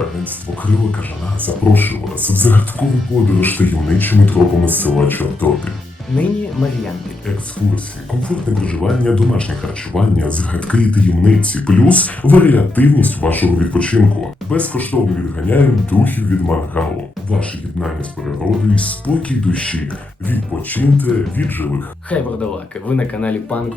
Агентство Крила Кажана запрошує вас в загадкову подорож таємничими тропами села Чортопіль. Нині Мар'янпіль. Екскурсії, комфортне проживання, домашнє харчування, згадки і таємниці, плюс варіативність вашого відпочинку. Безкоштовно відганяємо духів від мангалу. Ваше єднання з природою спокій душі. Відпочиньте від живих. Хай бордалаки, ви на каналі Панк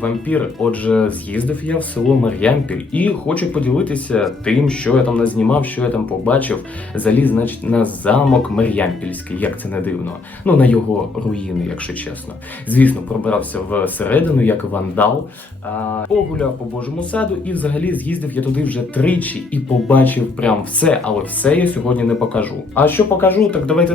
Вампір. Отже, з'їздив я в село Мар'янпіль і хочу поділитися тим, що я там назнімав, що я там побачив. Заліз, значить, на замок Мар'янпільський, як це не дивно. Ну на його руїни, якщо чесно. Звісно, пробирався всередину, як вандал. А, погуляв по Божому саду і взагалі з'їздив я туди вже тричі і побачив прям все, але все я сьогодні не покажу. А що покажу, так давайте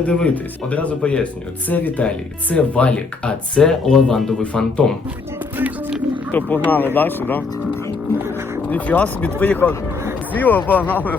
дивитись. Одразу пояснюю: це Віталій, це Валік, а це лавандовий фантом. То погнали далі, да? Ніфіга собі поїхав зліва погнали.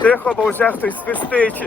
Тихо, бо вже хтось свистить.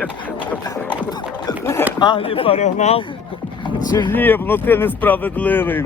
Аглі перегнав. Чи ну ти несправедливий.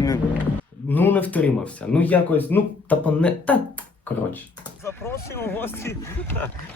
Ну не втримався. Ну якось, ну та не та коротше. Запрошуємо гості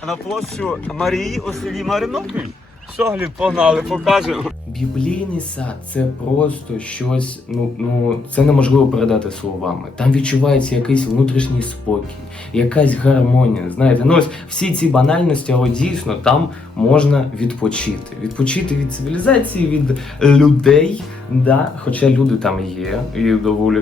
на площу Марії у селі Маринополь. Що, Гліб, погнали, покажемо. Біблійний сад це просто щось, ну, ну це неможливо передати словами. Там відчувається якийсь внутрішній спокій, якась гармонія. Знаєте, ну ось всі ці банальності, але дійсно там можна відпочити. Відпочити від цивілізації, від людей. Да, хоча люди там є, і доволі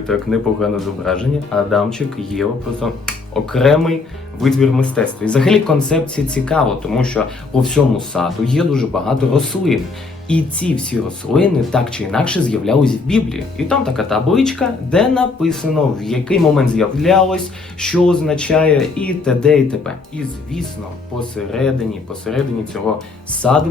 так непогано зображені. Адамчик є просто окремий витвір мистецтва. І взагалі концепція цікава, тому що по всьому саду є дуже багато рослин. І ці всі рослини так чи інакше з'являлись в Біблії. І там така табличка, де написано, в який момент з'являлось, що означає і т.д. і т.п. І звісно, посередині, посередині цього саду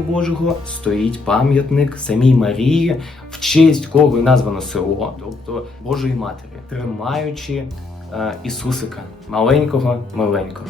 Божого стоїть пам'ятник самій Марії, в честь кого і названо село, тобто Божої Матері, тримаючи е, Ісусика, маленького, маленького.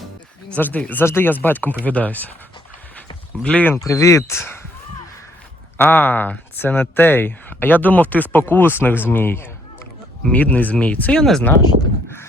Завжди, завжди я з батьком повідаюся. Блін, привіт. А, це не той. А я думав, ти спокусних змій. Мідний змій. Це я не знаю.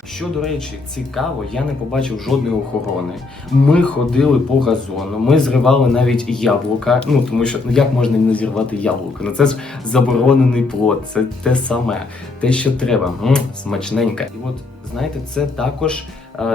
що до речі, цікаво, я не побачив жодної охорони. Ми ходили по газону, ми зривали навіть яблука. Ну тому що ну як можна не зірвати яблука? Ну це ж заборонений плод, це те саме, те, що треба. М, смачненько. І от знаєте, це також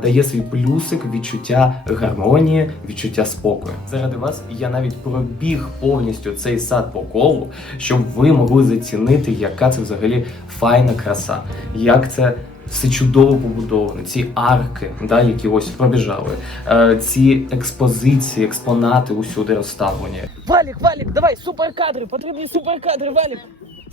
дає свій плюсик відчуття гармонії, відчуття спокою. Заради вас я навіть пробіг повністю цей сад по колу, щоб ви могли зацінити, яка це взагалі файна краса, як це все чудово побудовано, ці арки, да, які ось пробіжали, е, ці експозиції, експонати усюди розставлені. Валік, Валік, давай, суперкадри, потрібні суперкадри, Валік.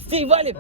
Стій, Валік.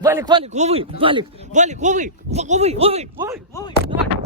Валік, Валік, лови, Валік, Валік, лови, лови, лови, лови, лови, давай.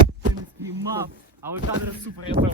Спіймав, але кадри супер, я певен.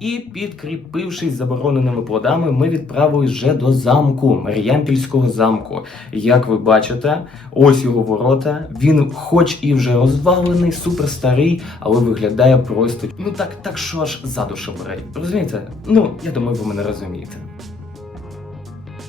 І підкріпившись забороненими плодами, ми відправились вже до замку, Мар'янпільського замку. Як ви бачите, ось його ворота. Він, хоч і вже розвалений, супер старий, але виглядає просто. Ну так, так що аж за душу. Розумієте? Ну, я думаю, ви мене розумієте.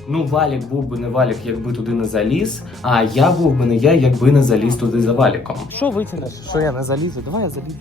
Ну, валік був би не валік, якби туди не заліз, а я був би не я, якби не заліз туди за валіком. Що витягнеш? Що я не залізу? Давай я залізу.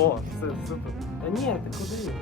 О, все супер. Та ні, ти куди?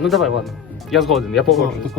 Ну давай, ладно. Я згоден, я погоджуюсь.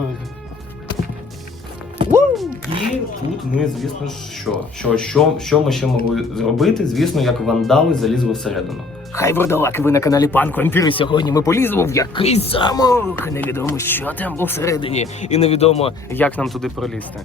І тут ми, звісно ж, що? Що, що, що ми ще могли зробити? Звісно, як вандали залізли всередину. Хай бурдалаки, ви на каналі Панк Вампір, сьогодні ми поліземо в якийсь замок. Невідомо, що там усередині. І невідомо, як нам туди пролізти.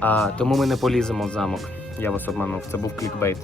А тому ми не поліземо в замок. Я вас обманув, це був клікбейт.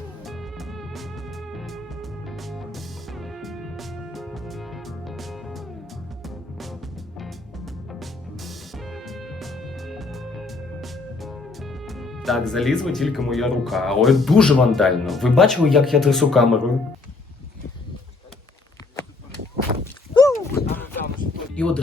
Так, залізла тільки моя рука, але дуже вандально. Ви бачили, як я трясу камерою?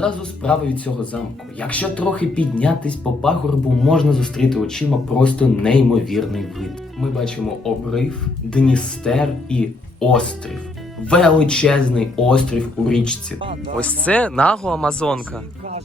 Одразу справа від цього замку. Якщо трохи піднятись по пагорбу, можна зустріти очима просто неймовірний вид. Ми бачимо обрив, Дністер і острів. Величезний острів у річці. Ось це наго Амазонка.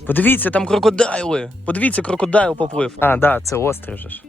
Подивіться, там крокодайли. Подивіться, крокодайл поплив. А, да, це острів же ж.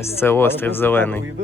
Ось це острів зелений.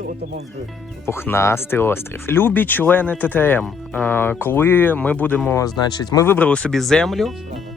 Пухнастий острів. Любі члени ТТМ. Е, коли ми будемо, значить, ми вибрали собі землю,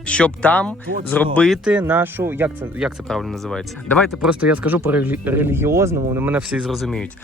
щоб там зробити нашу. Як це, як це правильно називається? Давайте просто я скажу по релі- релігіозному, мене всі зрозуміють.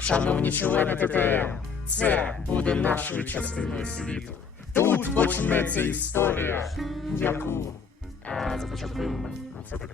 Шановні члени ТТМ, це буде нашою частиною світу. Тут почнеться історія, яку е, започаткуємо ми. Це так.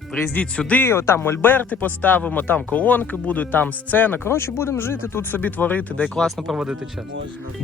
Приїздіть сюди, отам мольберти поставимо, там колонки будуть, там сцена. Коротше, будемо жити тут собі творити, де класно проводити час.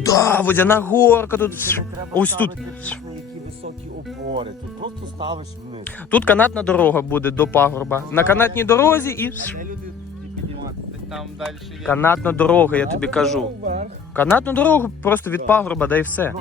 Да, водяна горка тут. Ось тут. Які високі опори. Тут просто ставиш вниз. Тут канатна дорога буде до пагорба. На канатній дорозі і. Там далі є. Канатна дорога, я тобі кажу. Канатну дорогу просто від пагорба, да і все.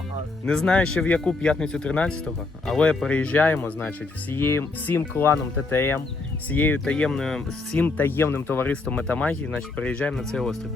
Не знаю ще в яку п'ятницю 13-го, але переїжджаємо, значить, всією, всім кланом ТТМ, всією таємною, всім таємним товариством Метамагії, значить, переїжджаємо на цей острів.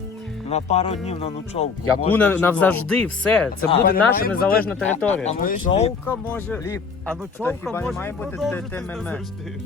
На пару днів на ночовку. Яку на, навзавжди, все. Це А, буде не наша має незалежна бути- територія. А, а ночовка може. Ліп. А ночовка хіба не може має бути продовжитись ТТММ? назавжди.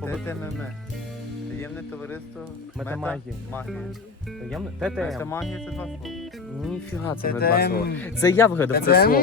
ТТММ. Таємне товариство Метамагії. Магія. Таємне? ТТМ. Метамагія це два слова. Ніфіга, це не два слова. Це я вигадав це слово.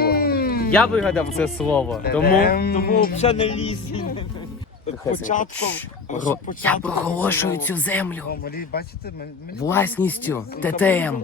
Я вигадав це слово. Тому Тому взагалі не лізь. Початком. Ро- початком проголошую цю землю О, бачите, ми- мені власністю ТТМ.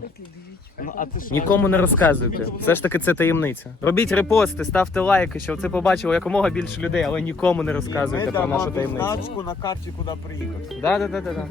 Ну, а ти нікому не розказуйте. Все ж таки це таємниця. Робіть репости, ставте лайки, щоб це побачило якомога більше людей, але нікому не розказуйте про нашу таємницю. значку на карті, куди приїхати. Да, да, да, да, да.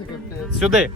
Сюди.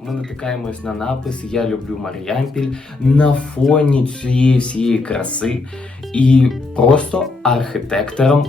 Ми натикаємось на напис Я люблю Мар'ямпіль на фоні цієї всієї краси і просто архітекторам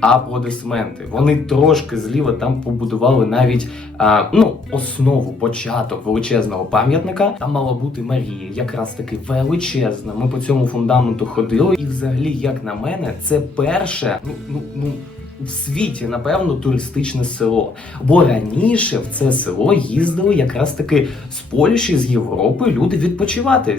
аплодисменти. Вони трошки зліва там побудували навіть а, ну, основу, початок величезного пам'ятника. Там мала бути Марія, якраз таки величезна. Ми по цьому фундаменту ходили, і взагалі, як на мене, це перше, ну, ну, ну. В світі, напевно, туристичне село. Бо раніше в це село їздили якраз таки з Польщі, з Європи люди відпочивати.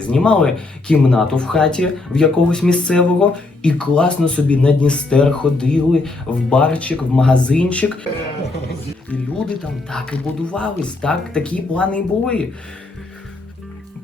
Знімали кімнату в хаті в якогось місцевого і класно собі на Дністер ходили в барчик, в магазинчик. І люди там так і будувались, так, такі плани і були.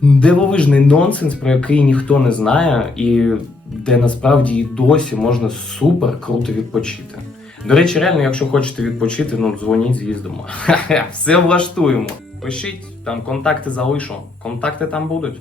Дивовижний нонсенс, про який ніхто не знає, і де насправді і досі можна супер круто відпочити. До речі, реально, якщо хочете відпочити, ну дзвоніть, з'їздимо. Все влаштуємо. Пишіть, там контакти залишу. Контакти там будуть.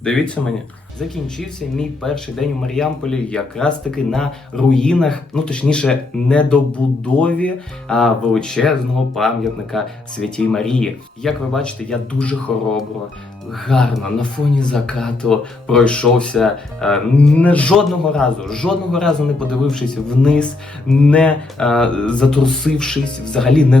Дивіться мені. Закінчився мій перший день у Мар'ямполі якраз таки на руїнах, ну точніше, недобудові а, величезного пам'ятника Святій Марії. Як ви бачите, я дуже хоробро, гарно на фоні закату пройшовся е, не жодного разу, жодного разу не подивившись вниз, не е, затрусившись, взагалі не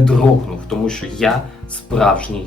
дрогнув, тому що я справжній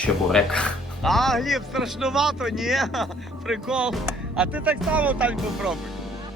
чебурек. А, Гліб, страшнувато, ні? Прикол. А ти так само так попробуй.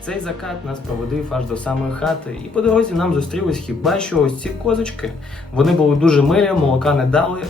Цей закат нас проводив аж до самої хати, і по дорозі нам зустрілись хіба що ось ці козочки. Вони були дуже милі, молока не дали.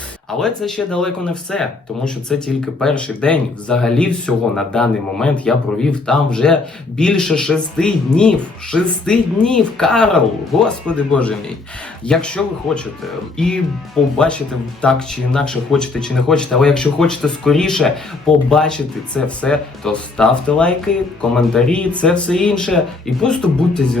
Але це ще далеко не все, тому що це тільки перший день. Взагалі всього на даний момент я провів там вже більше шести днів. Шести днів, Карл! Господи Боже мій. Якщо ви хочете і побачити так чи інакше, хочете чи не хочете, але якщо хочете скоріше побачити це все, то ставте лайки, коментарі, це все інше. І просто будьте зі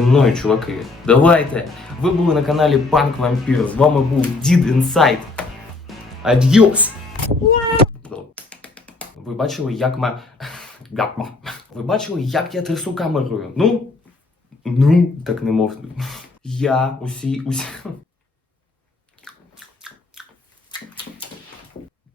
мною, чуваки. Давайте! Ви були на каналі Панк Вампір. З вами був Дід Інсайд. Адьос! Ви бачили, як ма. Як ма. Ви бачили, як я трясу камерою? Ну. Ну, так не мов. Я усі усі.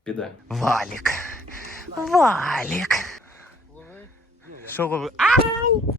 Піде. Валік. Валік. Що ви? Ау!